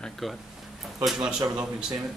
All right, go ahead. Coach, you want to start with opening statement?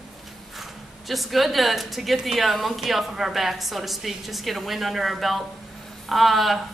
just good to, to get the uh, monkey off of our back, so to speak, just get a win under our belt. Uh,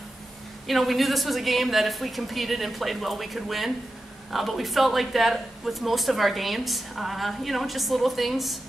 you know, we knew this was a game that if we competed and played well, we could win. Uh, but we felt like that with most of our games. Uh, you know, just little things.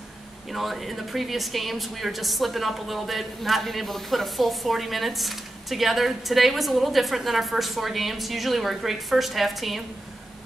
You know, in the previous games, we were just slipping up a little bit, not being able to put a full 40 minutes together. Today was a little different than our first four games. Usually we're a great first half team.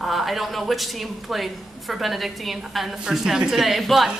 Uh, I don't know which team played for Benedictine in the first half today, but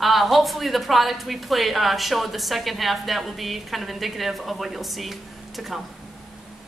uh, hopefully the product we play uh, showed the second half that will be kind of indicative of what you'll see to come.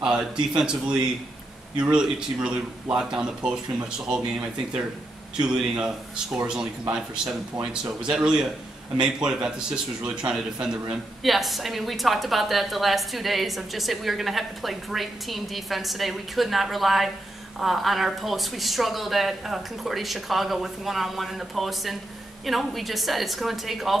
Uh, defensively, you really your team really locked down the post pretty much the whole game. I think their two leading uh, scores only combined for seven points. So was that really a, a main point of emphasis? Was really trying to defend the rim? Yes, I mean we talked about that the last two days of just that we were going to have to play great team defense today. We could not rely uh, on our posts. We struggled at uh, Concordia Chicago with one-on-one in the post, and you know we just said it's going to take all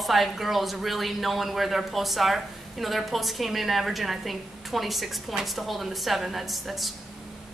five girls really knowing where their posts are. You know their posts came in averaging I think 26 points to hold them to seven. That's that's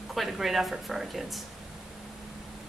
quite a great effort for our kids.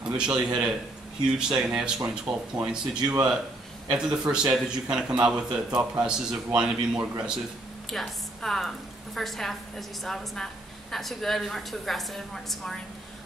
Uh, Michelle, you had a huge second half, scoring 12 points. Did you, uh, after the first half, did you kind of come out with the thought process of wanting to be more aggressive? Yes. Um, the first half, as you saw, was not, not too good. We weren't too aggressive, We weren't scoring.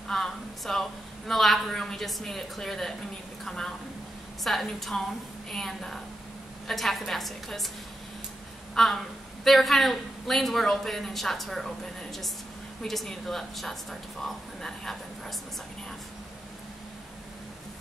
Um, so in the locker room, we just made it clear that we needed to come out and set a new tone and uh, attack the basket because um, they were kind of lanes were open and shots were open, and it just we just needed to let shots start to fall, and that happened for us in the second half.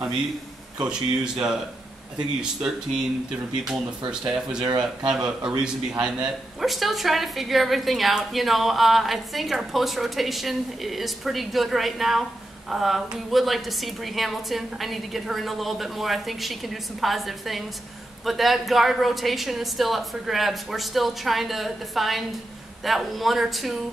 Um, you, Coach, you used, uh, I think you used 13 different people in the first half. Was there a kind of a, a reason behind that? We're still trying to figure everything out. You know, uh, I think our post rotation is pretty good right now. Uh, we would like to see Bree Hamilton. I need to get her in a little bit more. I think she can do some positive things. But that guard rotation is still up for grabs. We're still trying to, to find that one or two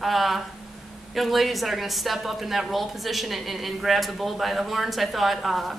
uh, young ladies that are going to step up in that role position and, and, and grab the bull by the horns. I thought uh,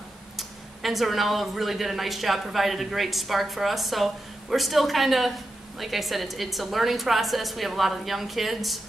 Enzo Ronaldo really did a nice job, provided a great spark for us. So we're still kind of, like I said, it's, it's a learning process. We have a lot of young kids.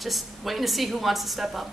Just waiting to see who wants to step up.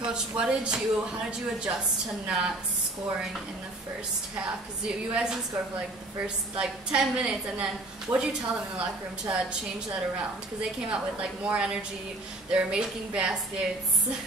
Coach, what did you, how did you adjust to not scoring in the first half? Because you, you guys didn't score for like the first like 10 minutes, and then what did you tell them in the locker room to change that around? Because they came out with like more energy, they were making baskets.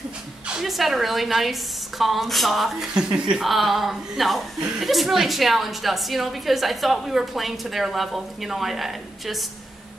We just had a really nice, calm talk. Um, no, it just really challenged us, you know, because I thought we were playing to their level. You know, I, I just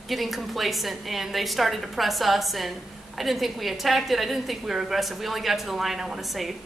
getting complacent, and they started to press us, and I didn't think we attacked it. I didn't think we were aggressive. We only got to the line, I want to say,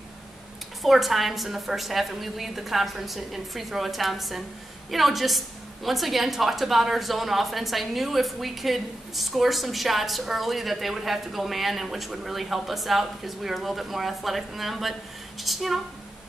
four times in the first half, and we lead the conference in, free throw attempts. And, you know, just once again talked about our zone offense. I knew if we could score some shots early that they would have to go man, and which would really help us out because we were a little bit more athletic than them. But just, you know,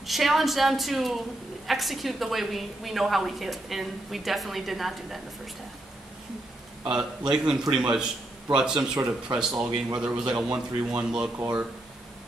challenge them to execute the way we, we know how we can, and we definitely did not do that in the first half. Uh, Lakeland pretty much brought some sort of press all game, whether it was like a one-three-one look or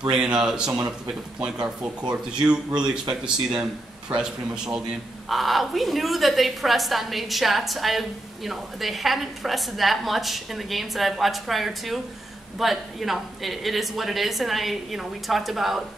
bringing uh, someone up to pick up the point guard full court. Did you really expect to see them press pretty much all game? Uh, we knew that they pressed on made shots. I, you know, they hadn't pressed that much in the games that I've watched prior to, but you know, it, it is what it is. And I, you know, we talked about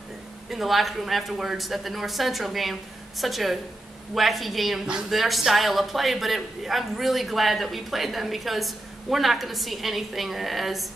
in the locker room afterwards that the North Central game, such a wacky game, their style of play. But it, I'm really glad that we played them because we're not going to see anything as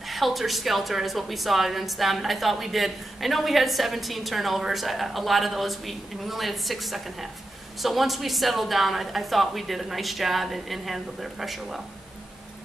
helter skelter as what we saw against them. And I thought we did. I know we had 17 turnovers. I, a lot of those we, and we only had six second half. So once we settled down, I, I thought we did a nice job and, and handled their pressure well.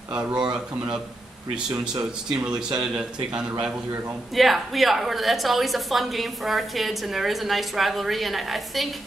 Uh, Aurora coming up pretty soon, so the team really excited to take on the rival here at home? Yeah, we are. That's always a fun game for our kids, and there is a nice rivalry. And I, I think,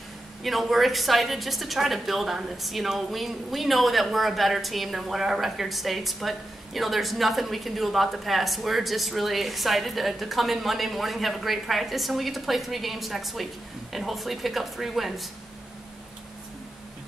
you know, we're excited just to try to build on this. You know, we we know that we're a better team than what our record states, but you know, there's nothing we can do about the past. We're just really excited to, to come in Monday morning, have a great practice, and we get to play three games next week, and hopefully pick up three wins.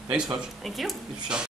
Thanks, Coach. Thank you. Thanks, Michelle.